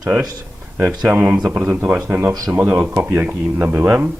Cześć. E, Chciałem Wam zaprezentować najnowszy model od kopii, jaki nabyłem.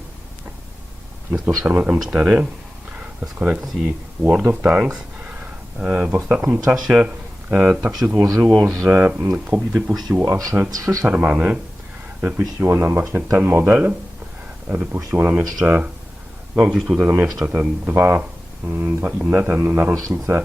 Jest to Sherman M4 z kolekcji World of Tanks. E, W ostatnim czasie e, tak się złożyło, że Kobi wypuściło aż trzy Shermany. Wypuściło nam właśnie ten model. Wypuściło nam jeszcze, no gdzieś tutaj nam jeszcze te dwa, dwa inne, ten na rocznicę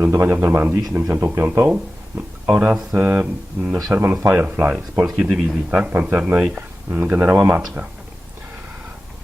lądowania w Normandii, 75 oraz e, Sherman Firefly z polskiej dywizji, tak, pancernej generała Maczka.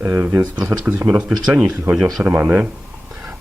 E, Więc troszeczkę jesteśmy rozpieszczeni, jeśli chodzi o Shermany.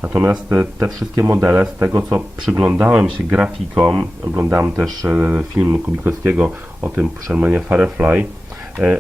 Natomiast e, te wszystkie modele, z tego co przyglądałem się grafikom, oglądałem też film Kubikowskiego o tym Shermanie Firefly,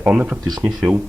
one praktycznie się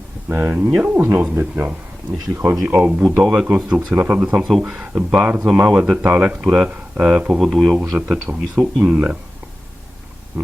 nie różnią zbytnio. Jeśli chodzi o budowę, konstrukcję, naprawdę tam są bardzo małe detale, które e, powodują, że te czołgi są inne.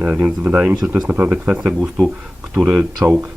E, Więc wydaje mi się, że to jest naprawdę kwestia gustu, który czołg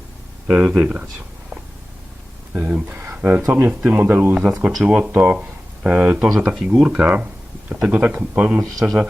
e, wybrać. Co mnie w tym modelu zaskoczyło, to to, że ta figurka, tego tak powiem szczerze,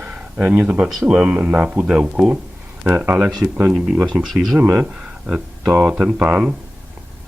nie zobaczyłem na pudełku, ale jak się niej właśnie przyjrzymy, to ten pan,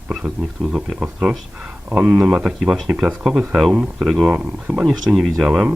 proszę niech tu złapie ostrość, on ma taki właśnie piaskowy hełm, którego chyba jeszcze nie widziałem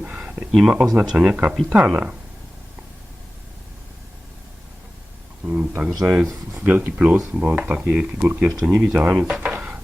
i ma oznaczenie kapitana. Mm, Także jest wielki plus, bo takiej figurki jeszcze nie widziałem, więc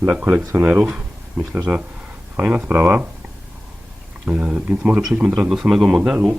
dla kolekcjonerów myślę, że fajna sprawa. E, Więc może przejdźmy teraz do samego modelu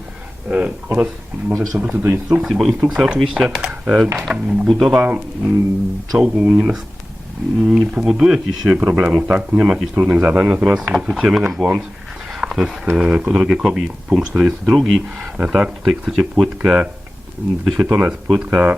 e, oraz może jeszcze wrócę do instrukcji, bo instrukcja oczywiście e, budowa mm, czołgu nie, nie powoduje jakichś problemów, tak? Nie ma jakichś trudnych zadań, natomiast wychwyciłem jeden błąd. To jest e, drogie Kobi punkt 42, e, tak? Tutaj chcecie płytkę, wyświetlona jest płytka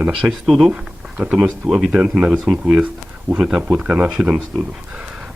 e, na 6 studów, natomiast tu ewidentnie na rysunku jest użyta płytka na 7 studów.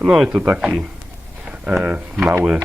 No i to taki e, mały,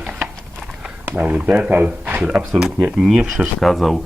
mały detal, który absolutnie nie przeszkadzał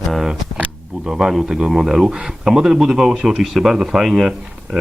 e, w budowaniu tego modelu. A model budowało się oczywiście bardzo fajnie, e,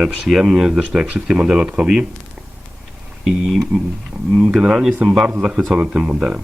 przyjemnie, zresztą jak wszystkie modele od Kobi. I generalnie jestem bardzo zachwycony tym modelem,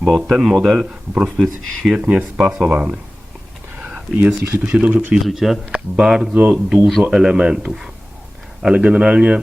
bo ten model po prostu jest świetnie spasowany. Jest, jeśli tu się dobrze przyjrzycie, bardzo dużo elementów, ale generalnie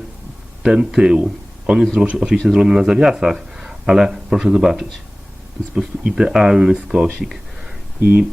ten tył, on jest oczywiście zrobiony na zawiasach, ale proszę zobaczyć, to jest po prostu idealny skosik i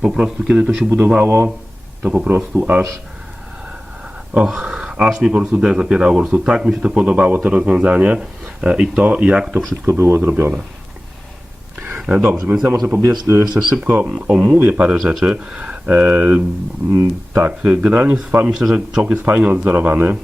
po prostu kiedy to się budowało, to po prostu aż Och, aż mi po prostu dech zapierało, po prostu tak mi się to podobało, to rozwiązanie e, i to, jak to wszystko było zrobione. E, Dobrze, więc ja może pobierz, jeszcze szybko omówię parę rzeczy. E, tak, generalnie myślę, że czołg jest fajnie odzorowany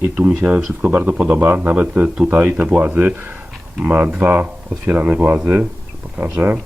i tu mi się wszystko bardzo podoba, nawet e, tutaj te włazy ma dwa otwierane włazy, pokażę,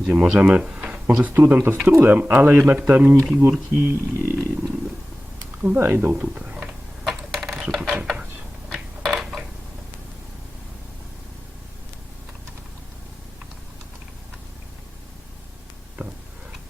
gdzie możemy, może z trudem to z trudem, ale jednak te minifigurki wejdą tutaj. Proszę poczekać. Tak,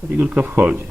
ta figurka wchodzi.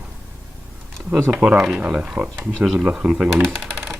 Trochę z oporami, ale wchodzi. Myślę, że dla chodzącego nic,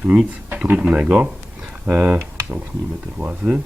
nic trudnego. E, zamknijmy te włazy.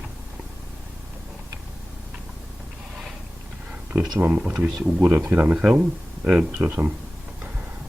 Jeszcze mam oczywiście u góry otwierany hełm, e, przepraszam,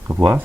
włas.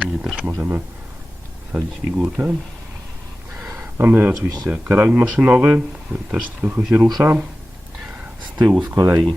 Gdzie też możemy wsadzić figurkę. Mamy oczywiście karabin maszynowy, też trochę się rusza. Z tyłu z kolei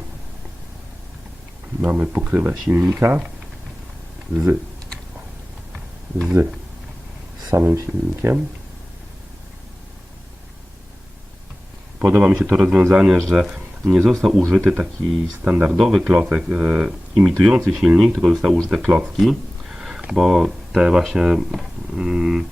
mamy pokrywę silnika z, z samym silnikiem. Podoba mi się to rozwiązanie, że nie został użyty taki standardowy klocek e, imitujący silnik, tylko zostały użyte klocki, bo te właśnie mm,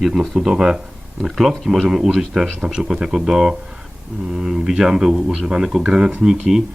jednostudowe klocki możemy użyć też na przykład jako do, mm, widziałem, były używane jako granatniki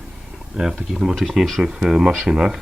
e, w takich nowocześniejszych e, maszynach,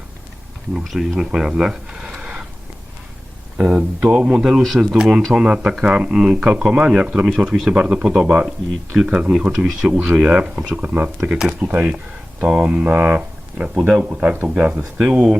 nowocześniejszych pojazdach. E, Do modelu jeszcze jest dołączona taka mm, kalkomania, która mi się oczywiście bardzo podoba i kilka z nich oczywiście użyję. Na przykład na, tak jak jest tutaj to na pudełku, tak, tą gwiazdę z tyłu.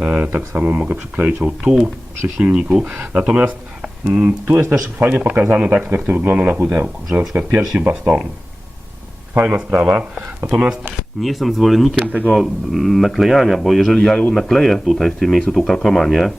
E, tak samo mogę przykleić ją tu przy silniku. Natomiast mm, tu jest też fajnie pokazane tak, jak to wygląda na pudełku, że na przykład piersi w fajna sprawa. Natomiast nie jestem zwolennikiem tego mm, naklejania, bo jeżeli ja ją nakleję tutaj w tym miejscu, tą kalkomanię,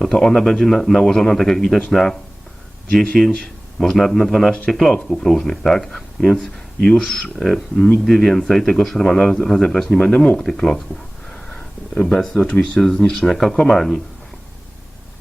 no to ona będzie na, nałożona, tak jak widać, na 10, może nawet na 12 klocków różnych, tak? Więc już e, nigdy więcej tego Shermana roz- rozebrać nie będę mógł, tych klocków. Bez oczywiście zniszczenia kalkomanii.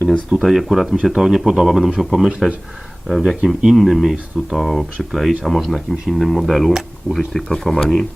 Więc tutaj akurat mi się to nie podoba. Będę musiał pomyśleć, e, w jakim innym miejscu to przykleić, a może na jakimś innym modelu użyć tych kalkomanii.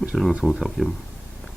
Myślę, że one są całkiem,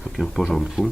całkiem w porządku.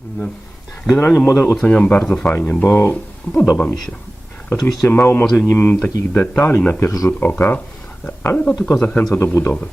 No. Generalnie model oceniam bardzo fajnie, bo podoba mi się. Oczywiście mało może w nim takich detali na pierwszy rzut oka, ale to tylko zachęca do budowy.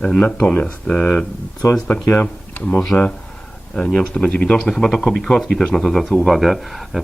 E, Natomiast, e, co jest takie może, e, nie wiem czy to będzie widoczne, chyba to Kobikowski też na to zwraca uwagę.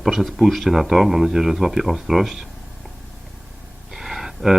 Proszę spójrzcie na to, mam nadzieję, że złapie ostrość.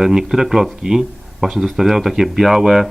Niektóre klocki właśnie zostawiają takie białe,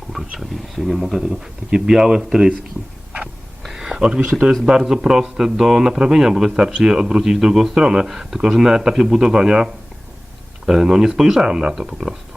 kurczę, widzicie, nie mogę tego, takie białe wtryski. Oczywiście to jest bardzo proste do naprawienia, bo wystarczy je odwrócić w drugą stronę. Tylko, że na etapie budowania e, no nie spojrzałem na to po prostu.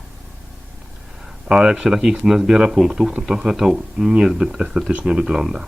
A jak się takich nazbiera punktów, to trochę to niezbyt estetycznie wygląda.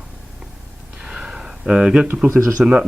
E, Wielki plus jest jeszcze na, e,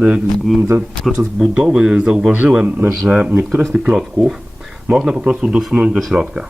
za- podczas budowy zauważyłem, że niektóre z tych klocków można po prostu dosunąć do środka.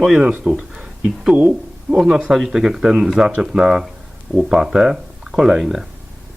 O jeden stód. I tu można wsadzić, tak jak ten zaczep na łopatę, kolejne.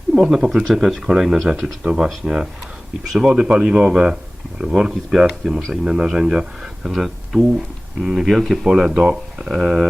I można poprzyczepiać kolejne rzeczy, czy to właśnie i przywody paliwowe, może worki z piaskiem, może inne narzędzia. Także tu mm, wielkie pole do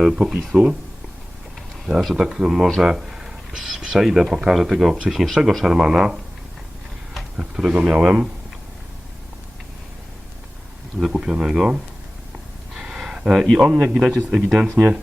e, popisu. Ja, że tak może prz- przejdę, pokażę tego wcześniejszego Shermana, którego miałem zakupionego. E, I on, jak widać, jest ewidentnie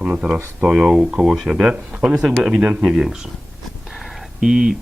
one teraz stoją koło siebie. On jest jakby ewidentnie większy. I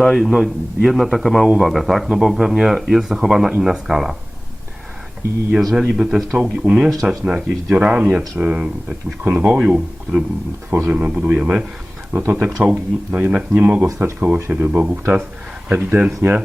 tutaj no, jedna taka mała uwaga, tak? No bo pewnie jest zachowana inna skala. I jeżeli by te czołgi umieszczać na jakiejś dzioramie, czy jakimś konwoju, który tworzymy, budujemy, no to te czołgi no jednak nie mogą stać koło siebie, bo wówczas ewidentnie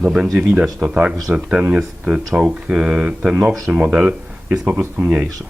no będzie widać to tak, że ten jest czołg, e, ten nowszy model jest po prostu mniejszy.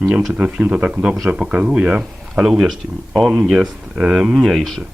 Nie wiem, czy ten film to tak dobrze pokazuje, ale uwierzcie mi, on jest e, mniejszy.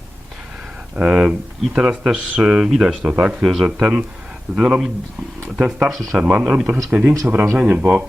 E, I teraz też e, widać to, tak, że ten, ten, robi, ten starszy Sherman robi troszeczkę większe wrażenie, bo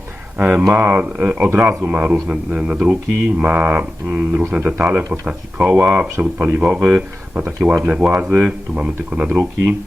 ma od razu ma różne nadruki, ma mm, różne detale w postaci koła, przewód paliwowy, ma takie ładne włazy, tu mamy tylko nadruki.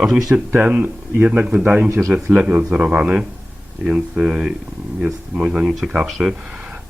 Oczywiście ten jednak wydaje mi się, że jest lepiej odzorowany, więc e, jest moim zdaniem ciekawszy.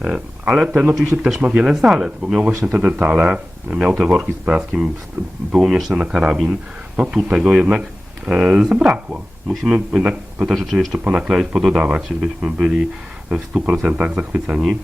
E, Ale ten oczywiście też ma wiele zalet, bo miał właśnie te detale, miał te worki z piaskiem, był umieszczony na karabin. No tu tego jednak e, zabrakło. Musimy jednak te rzeczy jeszcze ponakleić, pododawać, żebyśmy byli w 100% zachwyceni.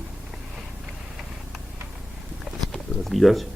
Teraz widać,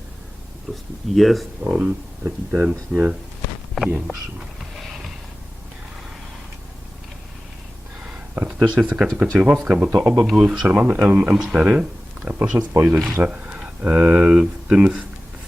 po prostu jest on ewidentnie większy. A to też jest taka taka ciekawostka, bo to oba były w M- M4. A proszę spojrzeć, że e, w tym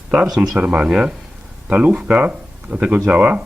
starszym Shermanie ta lufka tego działa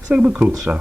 jest jakby krótsza.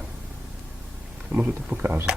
Może to pokażę.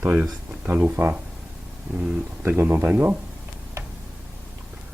To jest ta lufa mm, od tego nowego,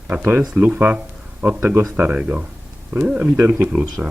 a to jest lufa od tego starego. No nie? Ewidentnie krótsza.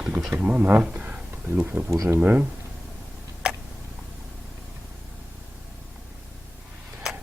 Odsuńmy na bok tego Shermana. Tutaj lufę włożymy.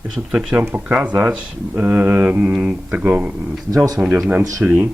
Jeszcze tutaj chciałem pokazać em, tego działu samodzielnego M3,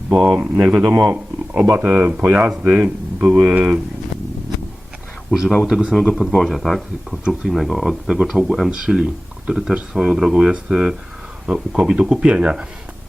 bo jak wiadomo oba te pojazdy były używały tego samego podwozia, tak, konstrukcyjnego, od tego czołgu M3, który też swoją drogą jest no, u Kobi do kupienia.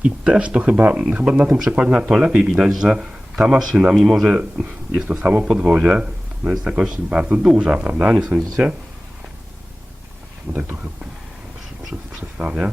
I też to chyba, chyba na tym przykładzie na to lepiej widać, że ta maszyna, mimo że jest to samo podwozie, no jest jakoś bardzo duża, prawda? Nie sądzicie? No tak trochę przy, przedstawię.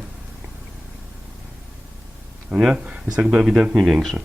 no nie? Jest jakby ewidentnie większy.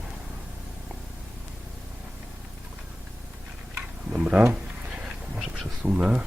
Dobra, może przesunę.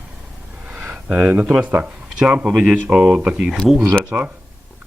E, Natomiast tak, chciałem powiedzieć o takich dwóch rzeczach,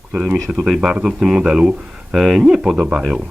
które mi się tutaj bardzo w tym modelu e, nie podobają.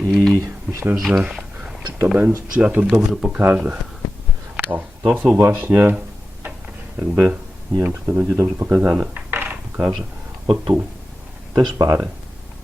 I myślę, że czy to będzie, czy ja to dobrze pokażę. O, to są właśnie jakby, nie wiem czy to będzie dobrze pokazane. Pokażę. O tu, te szpary.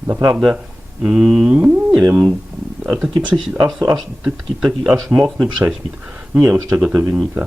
Naprawdę, mm, nie wiem, ale taki, aż, aż, taki, taki aż mocny prześwit. Nie wiem z czego to wynika.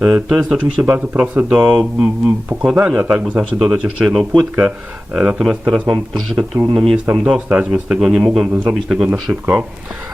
E, To jest oczywiście bardzo proste do mm, pokonania, tak, bo znaczy dodać jeszcze jedną płytkę, E, natomiast teraz mam troszeczkę trudno mi jest tam dostać, więc tego nie mogłem zrobić tego na szybko,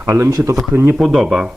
ale mi się to trochę nie podoba,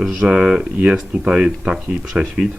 że jest tutaj taki prześwit.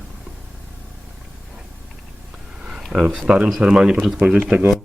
E, W starym Shermanie, proszę spojrzeć, tego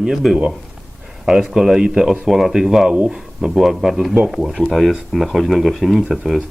nie było. Ale z kolei te osłona tych wałów no była bardzo z boku, a tutaj jest, nachodzi na gąsienicę, to jest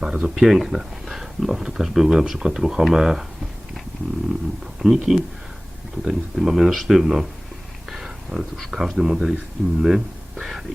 bardzo piękne. No tu też były na przykład ruchome mm, potniki. Tutaj niestety mamy na sztywno. Ale cóż, każdy model jest inny.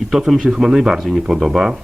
I to, co mi się chyba najbardziej nie podoba,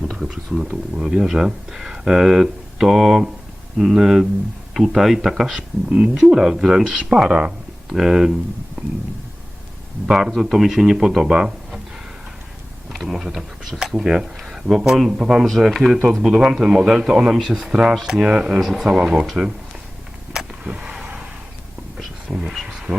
no trochę przesunę tą wieżę, e, to mm, tutaj taka dziura, wręcz szpara. Bardzo to mi się nie podoba. To może tak przesuwię, bo powiem, powiem, że kiedy to zbudowałem ten model, to ona mi się strasznie e, rzucała w oczy. Przesunę wszystko.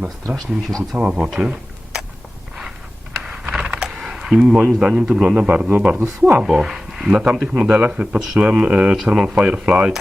Ona strasznie mi się rzucała w oczy. I moim zdaniem to wygląda bardzo, bardzo słabo. Na tamtych modelach, jak patrzyłem, e, Sherman Firefly,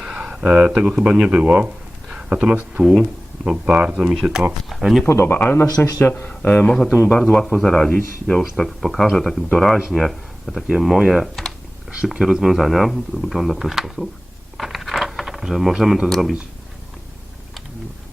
e, tego chyba nie było. Natomiast tu, no bardzo mi się to e, nie podoba, ale na szczęście e, można temu bardzo łatwo zaradzić. Ja już tak pokażę tak doraźnie e, takie moje szybkie rozwiązania. To wygląda w ten sposób, że możemy to zrobić.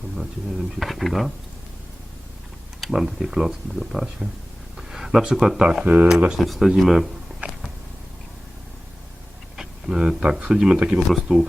Mam nadzieję, że mi się to uda. Mam takie klocki w zapasie. Na przykład tak, y, właśnie wsadzimy tak, wsadzimy takie po prostu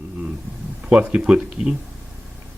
mm, płaskie płytki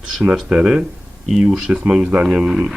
3 na 4 i już jest moim zdaniem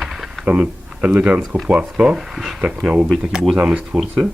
mamy elegancko płasko, jeśli tak miało być, taki był zamysł twórcy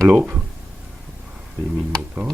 lub wyjmijmy to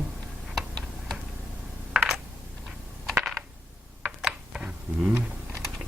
mhm.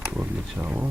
tu odleciało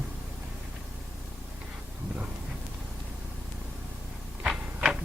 Dobra.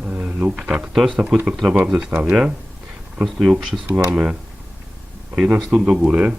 E, lub tak, to jest ta płytka, która była w zestawie. Po prostu ją przesuwamy o jeden stóp do góry.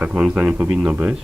Tak moim zdaniem powinno być.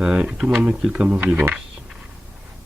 E, I tu mamy kilka możliwości.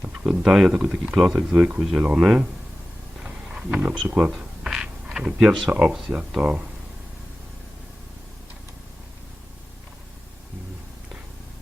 Na przykład daję taki, taki klocek zwykły, zielony. I na przykład pierwsza opcja to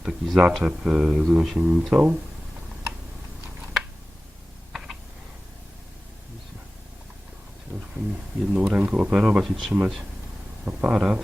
taki zaczep e, z gąsienicą. Ciężko jedną ręką operować i trzymać aparat.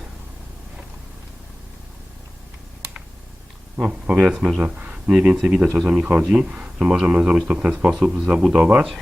No, powiedzmy, że mniej więcej widać o co mi chodzi, że możemy zrobić to w ten sposób, zabudować,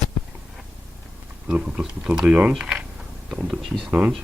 że po prostu to wyjąć, to docisnąć,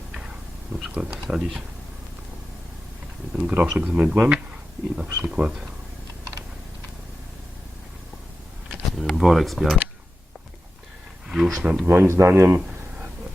na przykład wsadzić jeden groszek z mydłem i na przykład worek z piaskiem. Już na, moim zdaniem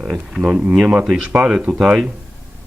e, no, nie ma tej szpary tutaj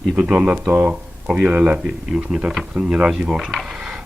i wygląda to o wiele lepiej. Już mnie to tak nie razi w oczy.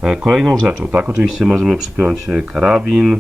E, Kolejną rzeczą, tak, oczywiście możemy przypiąć e, karabin.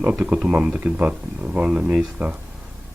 No tylko tu mamy takie dwa wolne miejsca.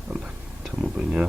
Ale czemu by nie?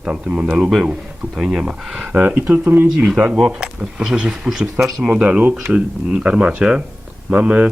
W tamtym modelu był, tutaj nie ma. E, I to, to mnie dziwi, tak, bo proszę się spójrzcie, w starszym modelu przy armacie mamy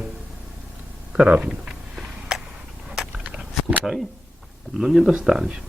karabin. Tutaj no nie dostaliśmy.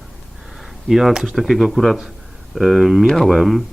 Ja coś takiego akurat miałem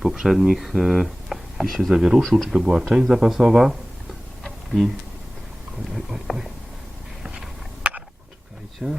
poprzednich e, gdzieś się zawieruszył, czy to była część zapasowa i oj, oj, oj. Poczekajcie.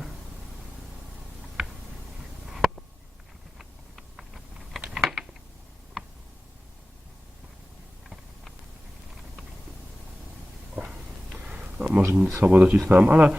No, może nie słabo docisnąłem, ale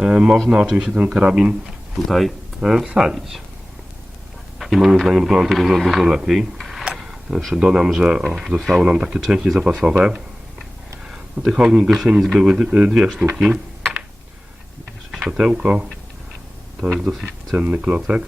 e, można oczywiście ten karabin tutaj e, wsadzić. I moim zdaniem wygląda to dużo, dużo lepiej. Jeszcze dodam, że o, zostały nam takie części zapasowe. No, tych ogni gąsienic były d- dwie sztuki. Jeszcze światełko. To jest dosyć cenny klocek.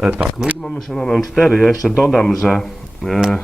E, tak, no i mamy Sherman M4. Ja jeszcze dodam, że e,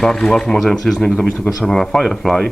bardzo łatwo możemy przecież z niego zrobić tego Shermana Firefly.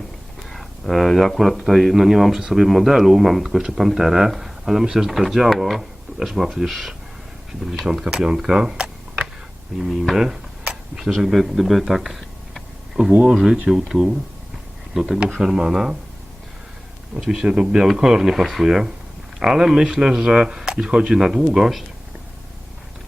E, ja akurat tutaj no, nie mam przy sobie modelu, mam tylko jeszcze Panterę, ale myślę, że to działo, to też była przecież 75. Wyjmijmy. Myślę, że gdyby, gdyby tak włożyć ją tu, do tego Shermana, oczywiście to biały kolor nie pasuje, ale myślę, że jeśli chodzi na długość,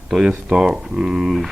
to jest to mm,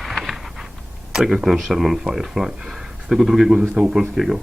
tak jak ten Sherman Firefly z tego drugiego zestawu polskiego.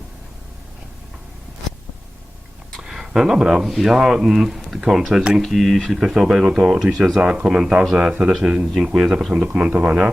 E, Dobra, ja mm, kończę. Dzięki, jeśli ktoś to obejrzał, to oczywiście za komentarze serdecznie dziękuję. Zapraszam do komentowania.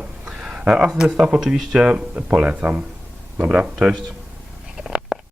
A zestaw oczywiście polecam. Dobra, cześć.